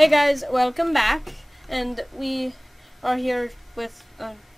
Hey guys, welcome back, and we are here with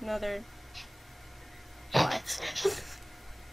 another. What?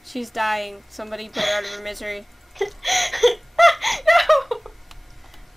She's dying. Somebody put her out of her misery. no.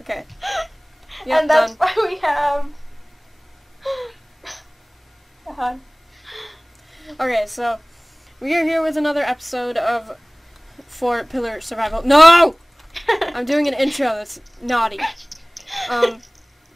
Okay. Yep, and that's done. why we have. God. Okay, so we are here with another episode of Four Pillar Survival. No, I'm doing an intro. That's naughty. Um,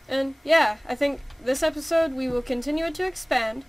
and yeah, I think this episode we will continue to expand,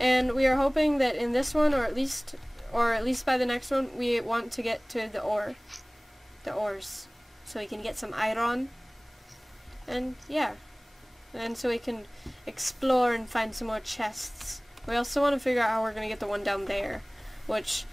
and we are hoping that in this one, or at least, or at least by the next one, we want to get to the ore, the ores, so we can get some iron. And yeah, and so we can explore and find some more chests. We also want to figure out how we're gonna get the one down there, which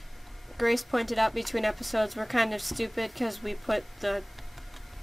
Grace pointed out between episodes we're kind of stupid because we put the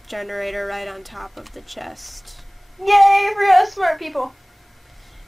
generator right on top of the chest. Yay for us smart people.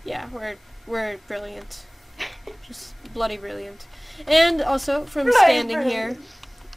Yeah, we're we're brilliant. Just bloody brilliant. And also from Bloody standing here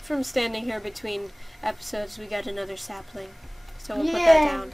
from standing here between episodes we got another sapling. So we'll put that down.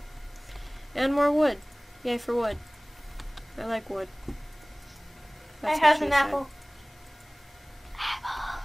And more wood. Yay for wood. I like wood. I That's what have an apple. Apple.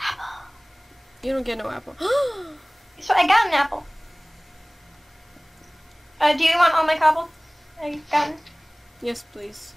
Apple. You don't get no apple. So I got an apple. Uh, do you want all my cobble? you've gotten? yes, please.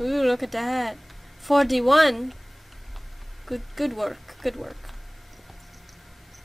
Ooh, look at that. 41. Good good work. Good work.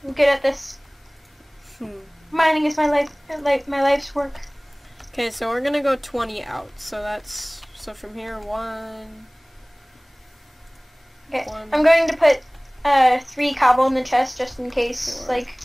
I'm good at this. Hmm. Mining is my life, like my life's work. Okay, so we're gonna go 20 out. So that's so from here one. Okay, One. I'm going to put uh three cobble in the chest just in case, Four. like,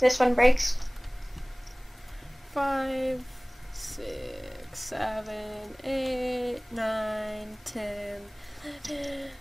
this one breaks. five, six, seven, eight, nine, ten,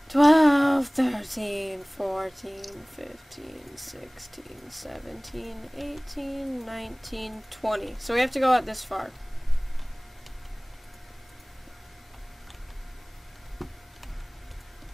twelve, thirteen, fourteen, fifteen, sixteen, seventeen, eighteen, nineteen, twenty. So we have to go out this far.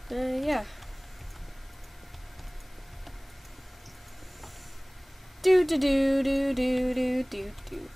Uh, yeah. Do do do do do do do do.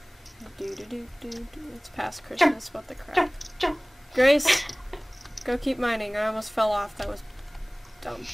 Do do do do do. It's past Christmas. What the crap? Grace, go keep mining. I almost fell off. That was dumb.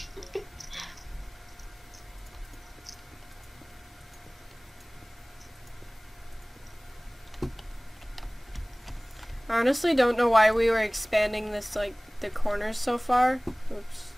I honestly don't know why we were expanding this like the corners so far. Oops.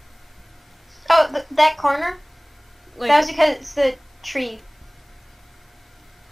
Oh, th- that corner? Like that was because the tree.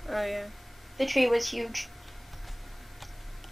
Oh yeah. The tree was huge.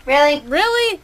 Really? Really?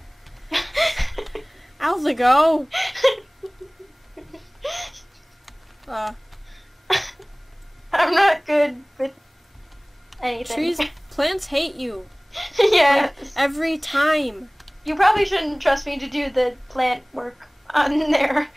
How's it go? Uh, I'm not good with anything. trees, plants hate you yeah. every time. You probably shouldn't trust me to do the plant work on there.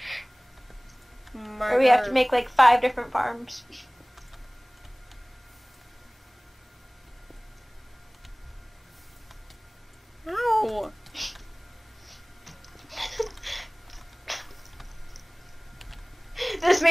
Or we have to make like five different farms. Ow.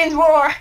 Means war.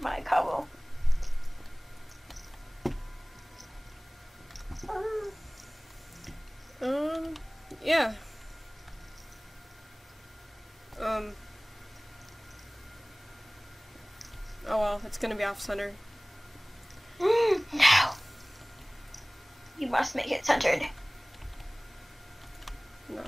My cobble. Um, yeah. Um. Oh well, it's gonna be off center. no. You must make it centered. No.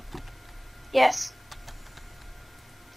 Yes.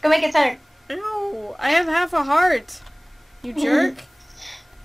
Go make it centered. Ow! I have half a heart. You jerk.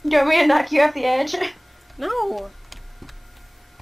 Do you want me to knock you off the edge? no.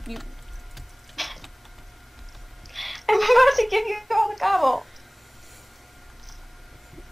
You. I'm about to give you all the cobble.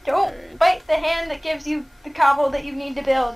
Don't bite the hand that gives you the cobble that you need to build.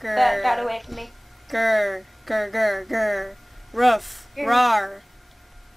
Grr. That got away from me. Grr. Grr. Grr. Grr. Roof. Grr. Rar.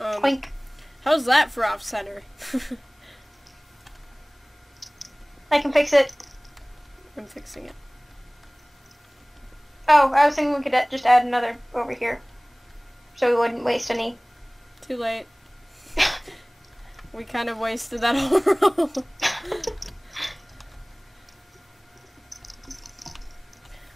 Um. Oink. How's that for off center? I can fix it. I'm fixing it. Oh, I was thinking we could just add another over here. So we wouldn't waste any. Too late. we kind of wasted that whole row.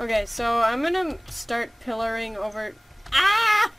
okay, so I'm gonna start pillaring over. Ah!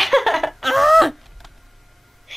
Ah!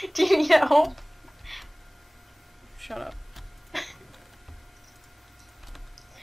Do you need help? Shut up.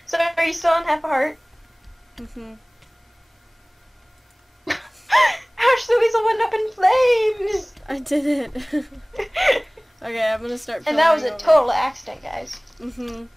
So are you still on half a heart? Mhm. AshTheWeazel went up in flames! I did it. okay, I'm gonna start. and that was a over. total accident, guys. Mhm.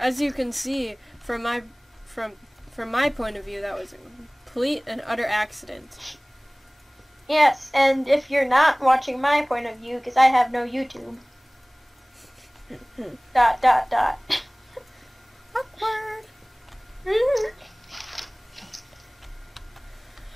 As you can see from my from from my point of view, that was a complete and utter accident. Yes, and if you're not watching my point of view, because I have no YouTube. dot dot dot. Awkward.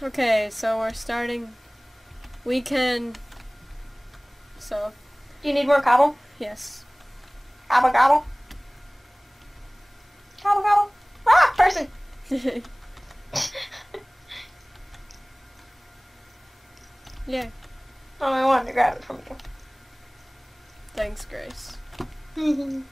Okay, so we're starting. We can. So Do you need more cobble? yes. Cobble, cobble. Gobble gobble. Ah, person. yeah. oh, I wanted to grab it from you. Thanks, Grace. you.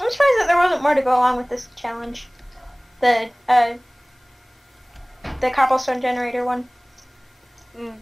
I'm surprised that there wasn't more to go along with this challenge. The uh, the cobblestone generator one. Mm.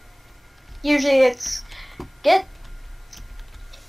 Usually it's get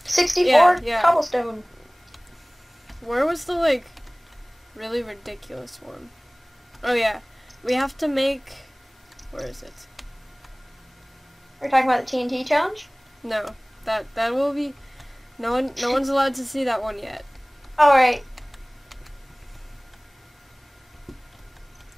64 Yeah, yeah. cobblestone. Where was the like really ridiculous one? Oh yeah, we have to make. Where is it? We're talking about the TNT challenge. No, that that will be. No one, no one's allowed to see that one yet. All right.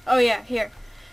Oh yeah, here.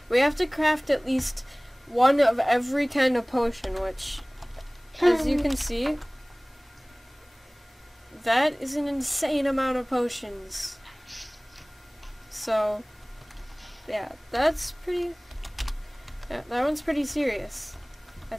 We have to craft at least one of every kind of potion, which, as you can see, that is an insane amount of potions. So, yeah, that's pretty. Yeah, that one's pretty serious. I,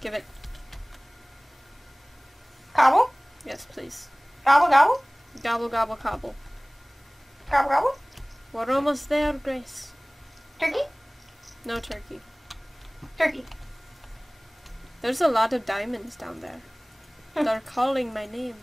give it. Cobble, Yes, please. gobble, gobble, Gobble, gobble, cobble. gobble, gobble. We're almost there, Grace. Turkey, No turkey. turkey. There's a lot of diamonds down there. Hmm. They're calling my name.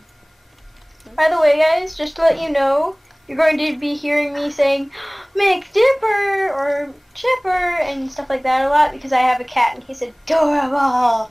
By the way, guys, just to let you know, you're going to be hearing me saying "Make Dipper" or "Chipper" and stuff like that a lot because I have a cat and he's adorable,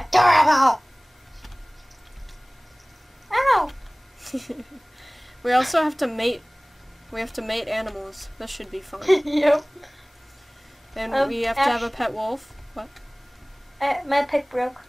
adorable. Ow! we also have to mate. We have to mate animals. This should be fun. yep. And Um, we have to have a pet wolf. What? Uh, my pick broke.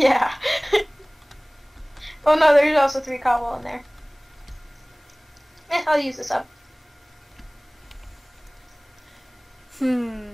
yeah. oh no, there's also three cobble in there. Eh, I'll use this up. Hmm.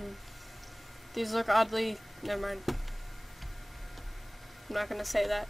These look oddly. Never mind. I'm not gonna say that.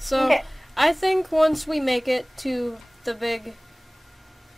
So Okay. I think once we make it to the big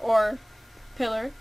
ore pillar,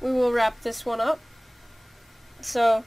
we will wrap this one up. So,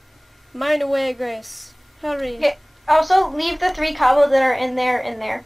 mind away, Grace. Hurry. Okay. Also, leave the three cobble that are in there in there.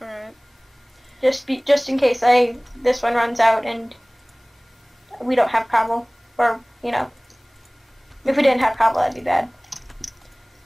Alright. Just be, just in case I this one runs out and we don't have cobble, or you know, if we didn't have cobble, that'd be bad.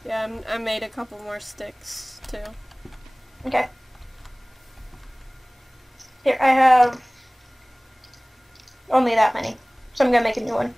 Yeah, I'm, I made a couple more sticks too. Okay. Here I have only that many, so I'm gonna make a new one.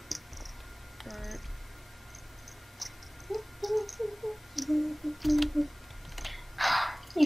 Alright. You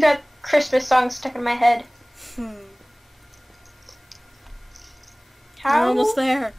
got Christmas songs stuck in my head. Hmm. How? We're almost there.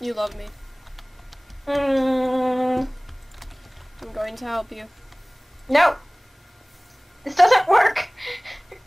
You love me. Mm, I'm going to help you. no. This doesn't work.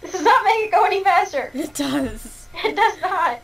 this does not make it go any faster. It does. It does not.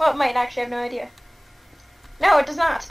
Well, it might actually. I have no idea. No, it does not.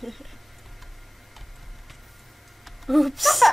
Oops.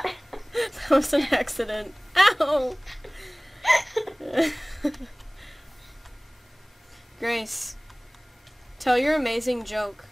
that was an accident. Ow! Grace, Tell your amazing joke.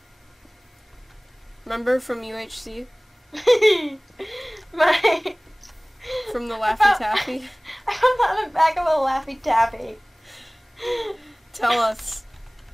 Remember from UHC? My. From the Laffy Taffy? I found on the back of a Laffy Taffy. Tell us.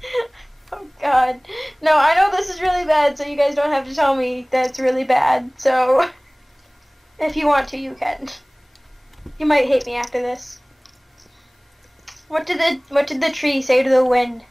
Oh god. No, I know this is really bad, so you guys don't have to tell me that it's really bad. So, if you want to, you can. You might hate me after this. What did the What did the tree say to the wind?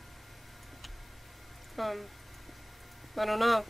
Um, I don't know.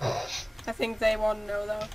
I think they want to know though.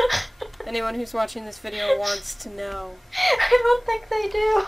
Anyone who's watching this video wants to know. I don't think they do.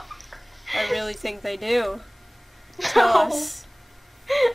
I really think they do. Tell No. us.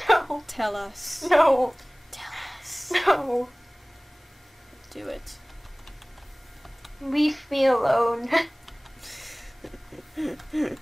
No. Tell us. No. Tell us. No. Do it. Leave me alone.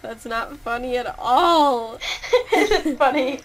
That's not funny at all. it's funny.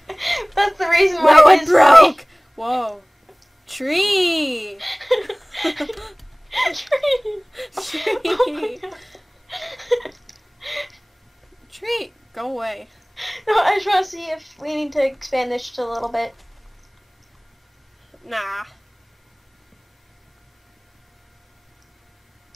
That's the reason why No, it is funny. broke. Whoa. Tree. Tree. Oh Tree. Go away. no, I just want to see if we need to expand this just a little bit. Nah.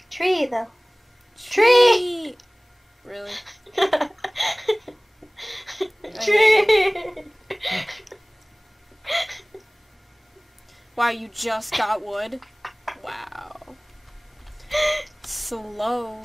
Tree, though. Tree. Really? Tree. Wow, you just got wood? Wow. Slow.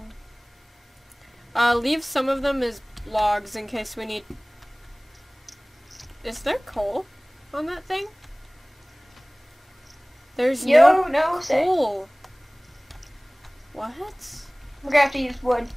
Uh, leave some of them as logs in case we need... Is there coal on that thing? There's Yo, no no, say. coal. What? We're gonna have to use wood.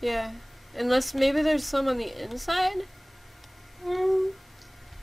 Yeah. Unless maybe there's some on the inside? Mm.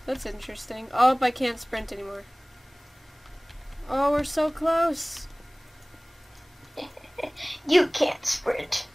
That's interesting. Oh, I can't sprint anymore. Oh, we're so close. You can't sprint.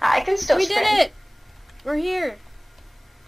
I can still we sprint. did it! We're here.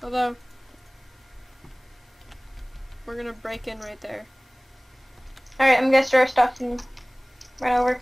Although, we're gonna break in right there. Alright, I'm gonna store stuff and run over.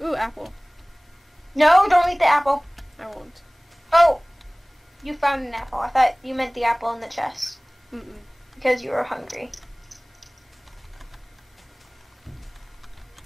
Ooh, apple. No, don't eat the apple. I won't. Oh! You found an apple. I thought you meant the apple in the chest. Mm-mm. Because you were hungry.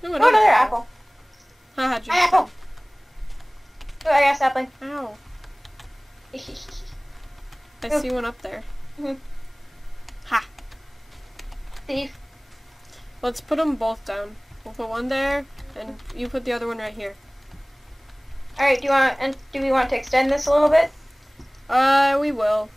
Ooh, Oh, another apple. Haha, just Apple! Oh, I got sapling. Ow. I see one up there. Mhm. Ha. Thief. Let's put them both down. We'll put one there, and you put the other one right here. Alright, do you want and do we want to extend this a little bit? Uh, we will.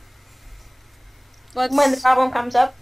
Let's... When the problem comes up.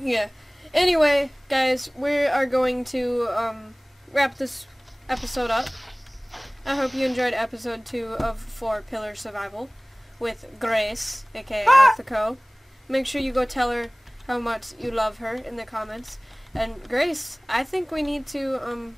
Yeah. Anyway, guys, we are going to um, wrap this episode up. I hope you enjoyed episode two of Four Pillar Survival with Grace, aka Ah! Make sure you go tell her how much you love her in the comments. And Grace, I think we need to um.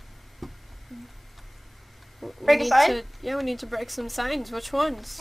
we Break a need sign? To, yeah, we need to break some signs. Which ones?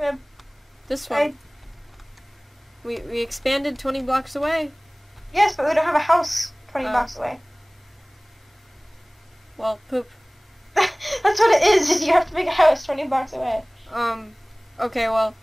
Um, This I- one. We we expanded twenty blocks away. yes, but we don't have a house 20 Oh. blocks away. Well, poop. That's what it is, is you have to make a house 20 blocks away. Um, okay, well,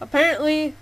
apparently,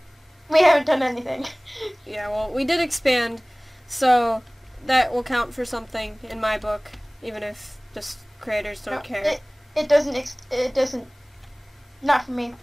We haven't done anything. yeah, well, we did expand, so that will count for something in my book, even if just creators don't No, care. It, it doesn't, ex- it doesn't, not for me.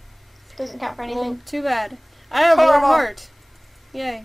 It doesn't count for well, anything. too bad. I have one heart. Yay.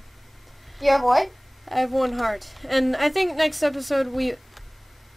You have what? I have one heart. And I think next episode we...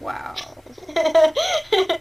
Wow.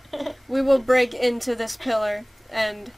We will break into this pillar and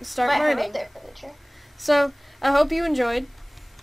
start Might mining. it there for the chair. So, I hope you enjoyed.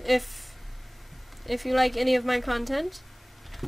If if you like any of my content,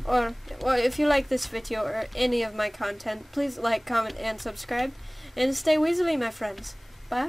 or well, if you like this video or any of my content, please like, comment, and subscribe. And stay weaselly, my friends. Bye.